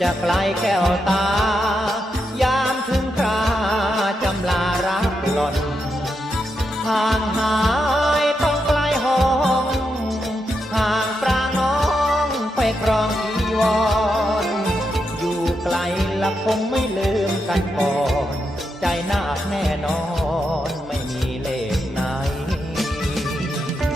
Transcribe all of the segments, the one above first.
จะไกลแก้วตา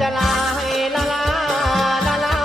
จะลาละลาละลา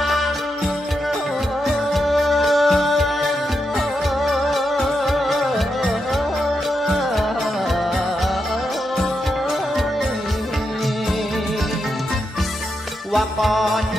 ว่าก่อน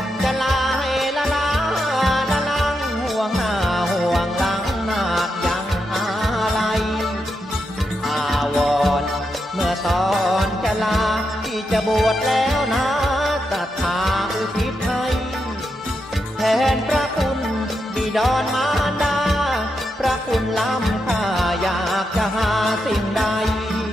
ใด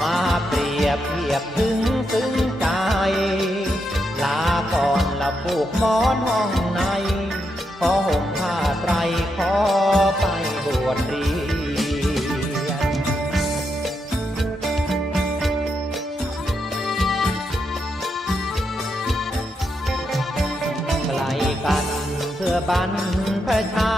มาเปรียบเทียบถึงซึ้งใจ ลาก่อนละผูกมอนห้อง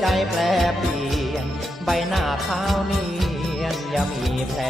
ใจแปรเปลี่ยน ใบหน้าขาวเนียนย่ามีแผล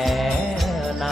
ใน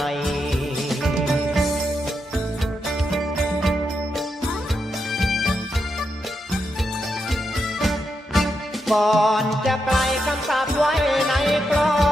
ก่อนจะไกลคำสาปไว้ในกลอง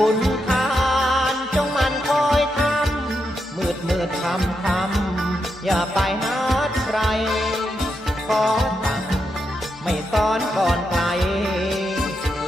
บุญทานจงมันคอยทำมืดมืดทำทำอย่าไปนัดใครขอตังไม่ซ้อนก่อนไกล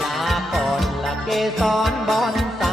ลาก่อนละเกสรบอนใส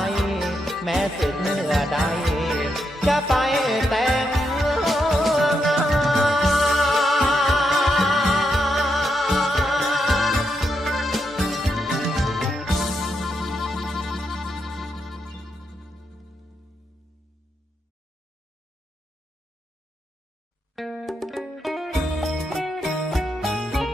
แม้สึกเมื่อใดจะไป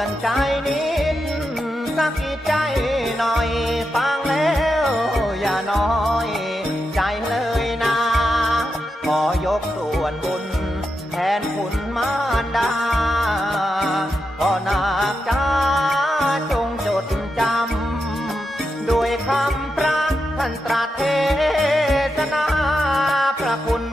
อนใจนิดสักอีกใจ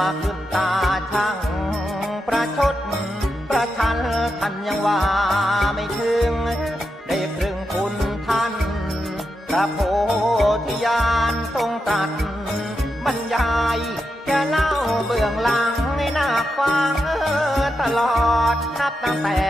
มาขึ้นตาช่างประชด ประชันท่านยังว่าไม่ถึง ได้ครึ่งคุณท่าน พระโพธิญาณทรงตรัสบรรยายจะเล่าเบื้องหลังให้นาฟังตลอดนับตั้งแต่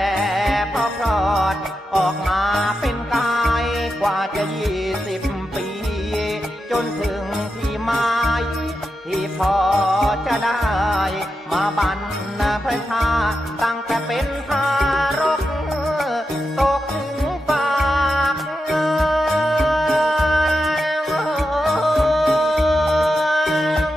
พอคลอด ออกมาเป็นกายกว่าจะยี่สิบปี จนถึงที่หมายที่พอ จะได้ มาบันพระชาตั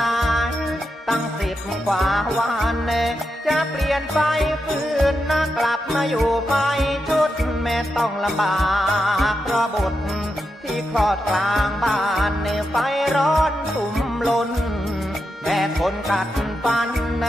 นานตั้งสิบกว่าวันเนจะเปลี่ยนไปฟืนนะกลับมาอยู่ไปชุดแม่ต้องลำบากเพราะบุตรที่คลอดกลางบ้านในไฟร้อนสุ่มลนแม่ทนกัดฟันน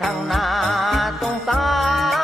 ช่างนาสงสา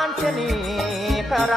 รชนีกระไร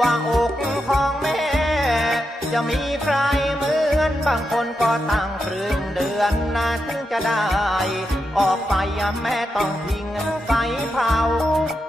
ว่าอกของ จะมีใครเหมือนบางคนก็ตั้งครึ่งเดือนนะถึงจะได้ ออกไปแม่ต้องทิ้งไฟเผา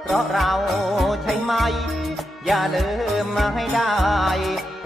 เพราะเราใช่ไหม อย่าลืมมาให้ได้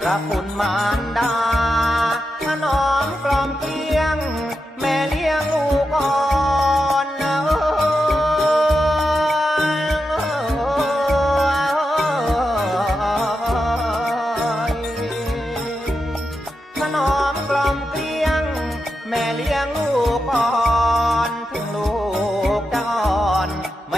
พระคุณมารดาถนอมกล่อมเกลียง แม่เลี้ยงลูกอ่อน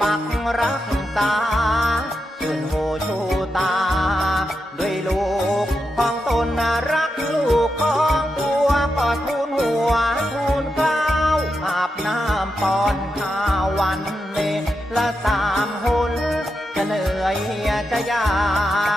ปักรักษาชื่นโหชูตา ด้วยลูกของตนรักลูกของตัวก็ทูลหัวทูลกล้าวอาบน้ำปอนข้าววันเนละสามหนจะเหนื่อยจะยา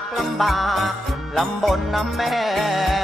กลำบากลำบนน้ำแม่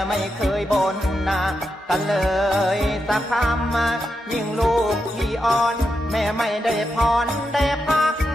ไม่เคยบนนะกันเลยสักคำยิ่งลูกที่อ่อน แม่ไม่ได้พรได้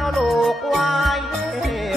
พักเอาลูกไว้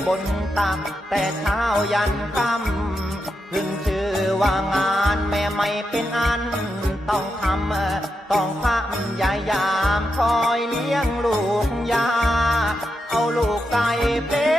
บนตักแต่เช้ายันค่ำขึ้นชื่อว่างานแม่ไม่เป็นอัน ต้องทำต้องพยายามคอยเลี้ยงลูกยา เอาลูกไก่เป้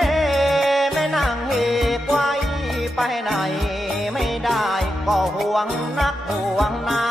แม่นางเฮกไว้ไปไหนไม่ได้ ก็ห่วงนักห่วงนา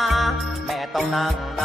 แม่ต้องนั่ง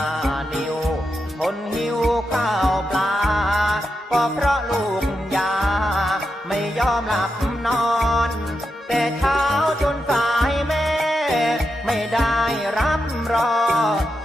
รับรอ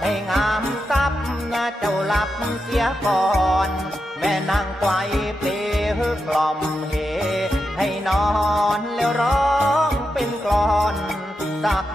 ให้งามซับนะเจ้าหลับเสียก่อน แม่นางไกวเปลฮึกล่อมเฮให้นอนแล้วร้องเป็นกลอนสัก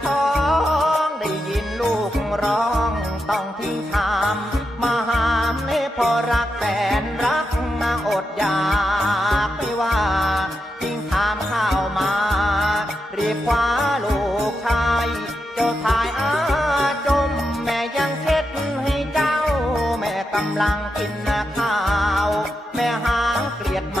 กินข้าว แม่หาเกลียดไหม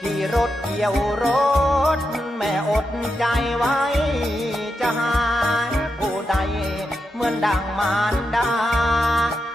ขี่รถเกี่ยวรถ แม่อดใจไว้ จะหาผู้ใด เหมือนดังมารดา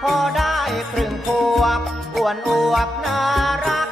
พอได้ครึ่งขวบอ้วนอวบน่ารัก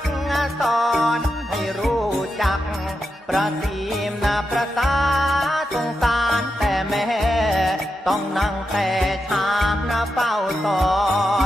สอนให้รู้จัก ประสีมนาประสาสงสารแต่แม่ ต้องนั่งแต่ชามนาเฝ้าสอน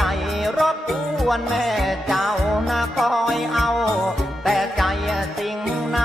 ใหญ่รบกวนแม่เจ้านะคอยเอา แต่ใจสิ่งไหน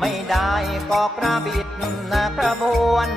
ไม่ได้ก็กระบิดนะกระบวน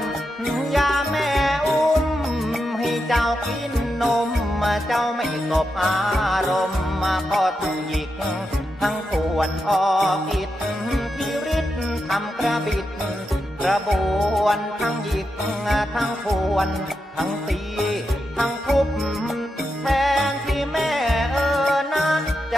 ยาแม่อุ้ม ให้เจ้ากินนมมาเจ้าไม่สบอารมณ์มาก็ต้องหยิก ทั้งปวนออกอิดที่ริดทำกระบิดกระบวนทั้งหยิกทั้งปวน ทั้งตี ทั้งทุบ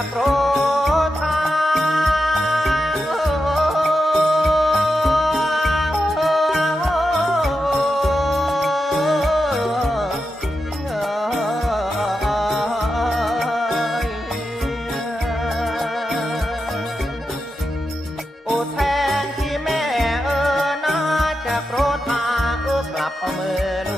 นั้นจะโ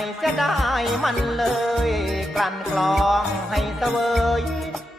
ไม่เสียดายมันเลย กลั่นกลองให้เสวย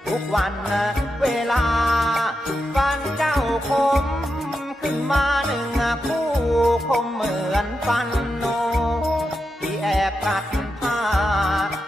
ทุกวันเวลาฟันเจ้าคม ขึ้นมาหนึ่งคู่คมเหมือนฟันโน ที่แอบกัดผ้า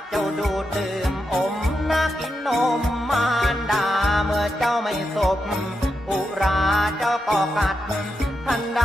เจ้าดูดื่มอมนักกินนมมารดาเมื่อเจ้าไม่สบอุราเจ้าก็กัดทันใด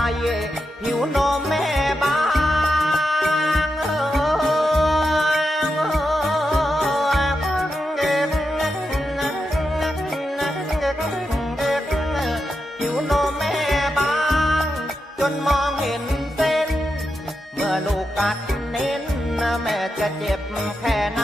กัดเน้นนะแม่จะเจ็บแค่ไหน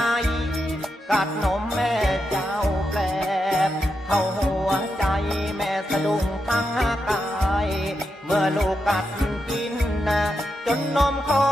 กัดนมแม่เจ้าแปลบเข้าหัวใจแม่สะดุ้งทั้งกาย เมื่อลูกกัดกินนะจนนมคอ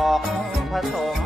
ออกผสม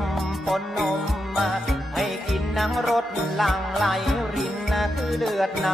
ปนนมมาให้กินนังรสหลั่งไหลรินนะคือเลือดใน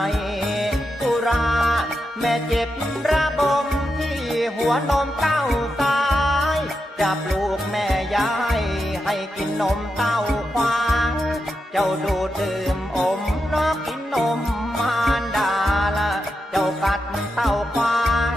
ตุรา แม่เจ็บระบมที่หัวนมเต้าซ้าย จับลูกแม่ยาย ให้กินนมเต้าควาง เจ้าดูดดื่มอมนอกกินนมมารดาละ เจ้ากัดเต้าควาง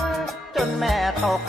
จนแม่ตก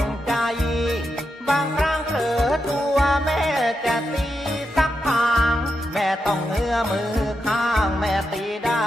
องเงื้อมือข้างแม่ตีได้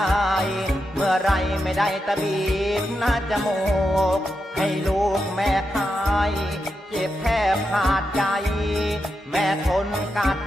เมื่อไรไม่ได้ตะบีบน่าจมูก ให้ลูกแม่คาย เจ็บแทบขาดใจ แม่ทนกัด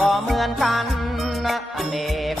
ก็เหมือนกันอเนก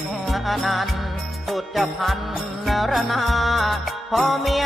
อนันต์สุดจะพันรนาพอเมีย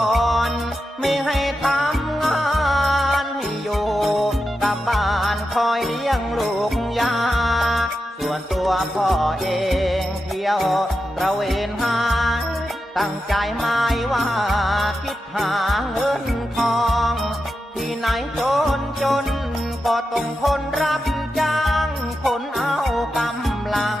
ต้องทนรับจ้างคนเอากำลัง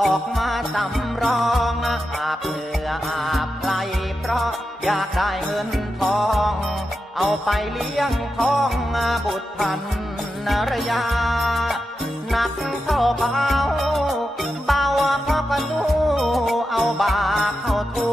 ออกมาสำรองอาบเหงื่ออาบไหลเพราะอยากได้เงินทอง เอาไปเลี้ยงท้องบุตรพันรยาหนักเท่าเบาเบาเพราะกันดูเอาบาเข้าทู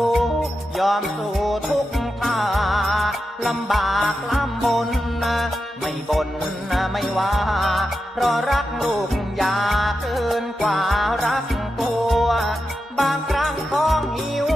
ยอมสู้ทุกท่าลำบากลำบน นไม่ว่า เพราะรักลูกอยาเกินกว่ารักตัว บางครั้งท้องหิว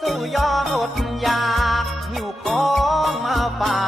สู้ยอมอดอยากหิวของมาฝา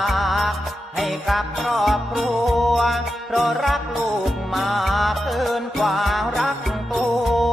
กให้กับครอบครัว เพราะรักลูกมากเกินกว่ารักตัว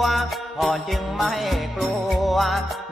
พ่อจึงไม่กลัว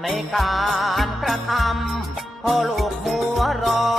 ในการกระทำพ่อลูกหัวรออ้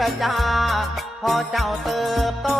ระจา พอเจ้าเติบโต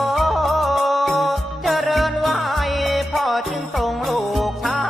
เจริญวัยพ่อจึงส่งลูกชา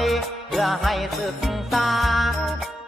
ย เพื่อให้ศึกษา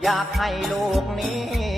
อยากให้ลูกนี้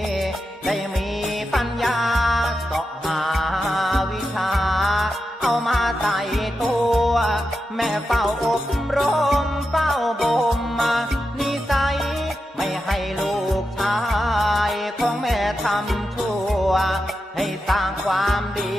ความดี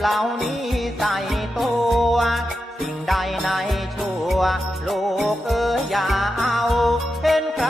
เหล่านี้ใส่ตัว สิ่งใดในชั่ว ลูกเอ๋ยอย่าเอา เห็นใคร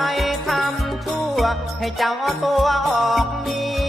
ทำชั่ว ให้เจ้าเอาตัวออกนี้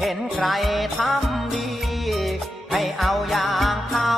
เห็นใครทำดี ให้เอาอย่างเขา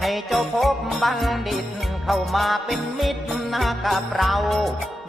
ให้เจ้าพบบัณฑิต เข้ามาเป็นมิตรนะกับเรา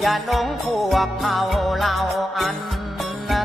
อย่าหลงพวกเขาเราอัน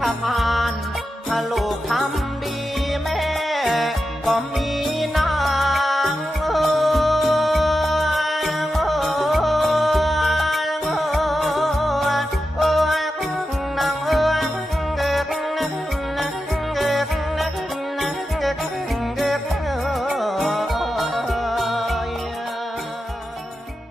ทพานถ้าลูกทำดี comigo.